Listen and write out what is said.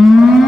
Mm-hmm.